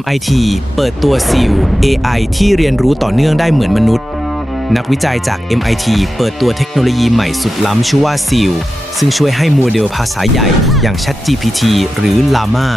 MIT เปิดตัว SEAL AI ที่เรียนรู้ต่อเนื่องได้เหมือนมนุษย์ นักวิจัยจาก MIT เปิดตัวเทคโนโลยีใหม่สุดล้ำชื่อว่า SEAL ซึ่งช่วยให้โมเดลภาษาใหญ่ อย่าง ChatGPT หรือ Llama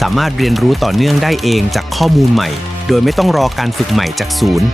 สามารถเรียนรู้ต่อเนื่องได้เองจากข้อมูลใหม่ โดยไม่ต้องรอการฝึกใหม่จากศูนย์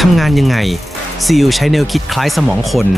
ทำงานยังไง SEAL ใช้แนวคิดคล้ายสมองคน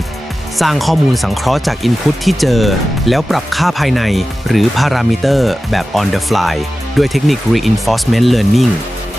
สร้างข้อมูลสังเคราะห์จากอินพุตที่เจอ แล้วปรับค่าภายในหรือพารามิเตอร์แบบ on the fly ด้วยเทคนิค reinforcement learning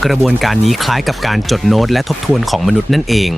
กระบวนการนี้คล้ายกับการจดโน้ตและทบทวนของมนุษย์นั่นเอง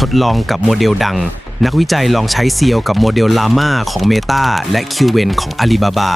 ทดลองกับโมเดลดัง นักวิจัยลองใช้เซียวกับโมเดล Llama ของ Meta และ Qwen ของ Alibaba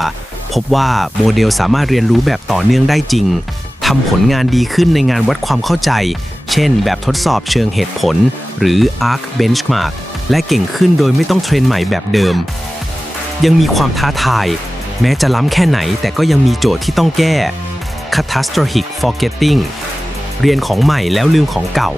พบว่าโมเดลสามารถเรียนรู้แบบต่อเนื่องได้จริงทำผลงานดีขึ้นในงานวัดความเข้าใจ เช่น แบบทดสอบเชิงเหตุผล หรือ Arc Benchmark และเก่งขึ้นโดยไม่ต้องเทรนใหม่แบบเดิม ยังมีความท้าทาย แม้จะล้ำแค่ไหนแต่ก็ยังมีโจทย์ที่ต้องแก้ Catastrophic Forgetting เรียนของใหม่แล้วลืมของเก่า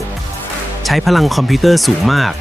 ใช้พลังคอมพิวเตอร์สูงมาก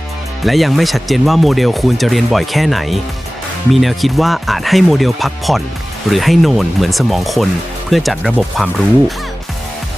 และยังไม่ชัดเจนว่าโมเดลควรจะเรียนบ่อยแค่ไหน มีแนวคิดว่าอาจให้โมเดลพักผ่อน หรือให้โนนเหมือนสมองคนเพื่อจัดระบบความรู้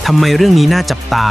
ทำไมเรื่องนี้น่าจับตา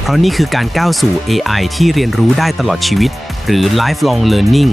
เพราะนี่คือการก้าวสู่ AI ที่เรียนรู้ได้ตลอดชีวิต หรือ lifelong learning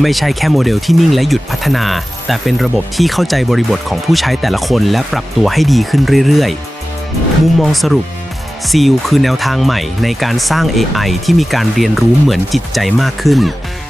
ไม่ใช่แค่โมเดลที่นิ่งและหยุดพัฒนา แต่เป็นระบบที่เข้าใจบริบทของผู้ใช้แต่ละคนและปรับตัวให้ดีขึ้นเรื่อยๆ มุมมองสรุป SEAL คือแนวทางใหม่ในการสร้าง AI ที่มีการเรียนรู้เหมือนจิตใจมากขึ้น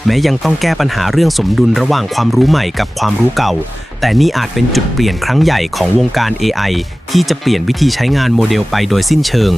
แม้ยังต้องแก้ปัญหาเรื่องสมดุลระหว่างความรู้ใหม่กับความรู้เก่า แต่นี่อาจเป็นจุดเปลี่ยนครั้งใหญ่ของวงการ AI ที่จะเปลี่ยนวิธีใช้งานโมเดลไปโดยสิ้นเชิง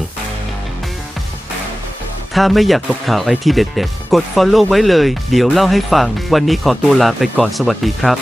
ถ้าไม่อยากตกข่าวไอทีเด็ดๆ กด Follow ไว้เลย เดี๋ยวเล่าให้ฟัง วันนี้ขอตัวลาไปก่อนสวัสดีครับ